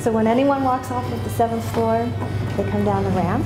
So when anyone walks off of the seventh floor, they come down the ramp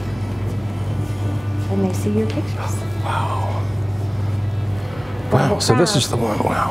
and they see your pictures. Wow. Wow. So this is the one. Wow.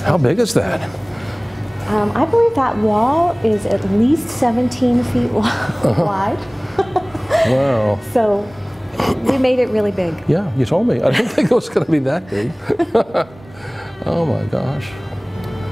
How big is that? Um, I believe that wall is at least 17 feet wide. Wow. So we made it really big. Yeah, you told me. I didn't think it was going to be that big. oh my gosh.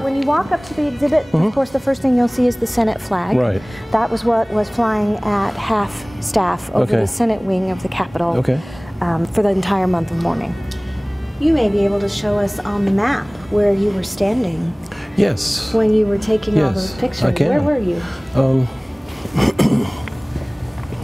When you walk up to the exhibit, of course, the first thing you'll see is the Senate flag. Mm-hmm. Right. That was what was flying at half staff over Okay. the Senate wing of the Capitol Okay. um, for the entire month of mourning. You may be able to show us on the map where you were standing Yes. when you were taking all Yes, those pictures. I can. Where were you?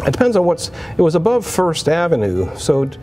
It depends on what's. It was above First Avenue, so it,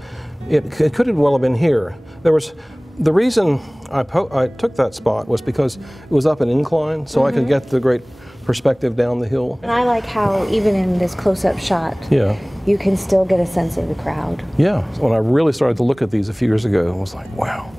it, it could have well have been here. There was. The reason I, po- I took that spot was because it was up an incline, so I Mm-hmm. could get the great perspective down the hill. And I like how even in this close-up shot, Yeah. you can still get a sense of the crowd. Yeah, when I really started to look at these a few years ago, I was like, wow.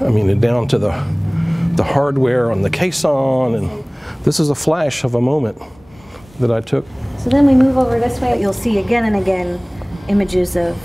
I mean, down to the the hardware on the caisson, and this is a flash of a moment that I took. So then we move over this way. You'll see again and again images of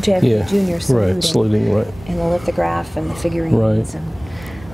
JFK Yeah, Jr. saluting, right, saluting, right, and the lithograph and the figurines Right. and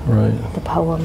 right. the poem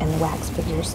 and the wax figures.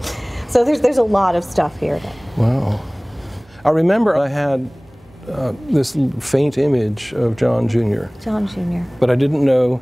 so there's there's a lot of stuff here. That, Wow. I remember I had uh, this faint image of John Jr., John Jr. but I didn't know.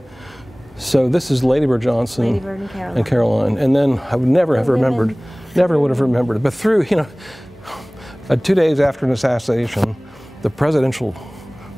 So this is Lady Bird Johnson Lady Bird and Caroline. and Caroline. And then I would never have remembered, never would have remembered. But through, you know, uh, two days after an assassination, the presidential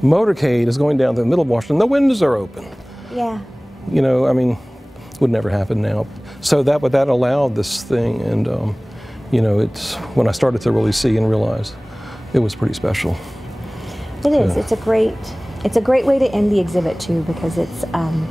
motorcade is going down the middle of Washington. The windows are open. Yeah. You know, I mean, would never happen now. So that, but that allowed this thing, and um, you know, it's when I started to really see and realize it was pretty special. It is. It's a great. It's a great way to end the exhibit too, because it's um,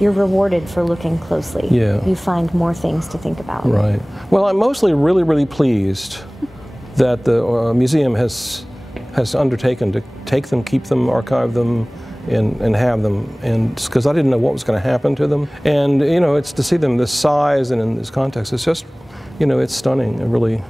you're rewarded for looking closely. Yeah. You find more things to think about. Right. Well, I'm mostly really, really pleased that the uh, museum has has undertaken to take them, keep them, archive them, and, and have them. And because I didn't know what was going to happen to them, and you know, it's to see them this size and in this context. It's just, you know, it's stunning. It really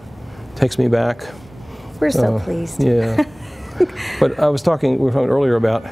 takes me back. We're so Uh, pleased. Yeah. but I was talking, we were talking earlier about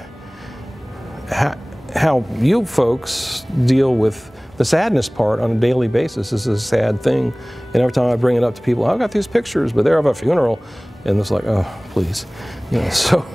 how, how you folks deal with the sadness part on a daily basis. Is a sad thing. And every time I bring it up to people, I've got these pictures, but they're of a funeral. And it's like, oh, please. You know, so,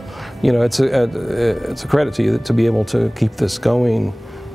you know, it's a, a, it's a credit to you to be able to keep this going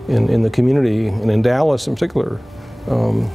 in, in the community and in Dallas in particular. Um,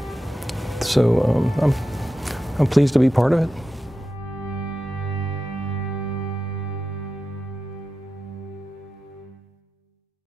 so um, I'm, I'm pleased to be part of it.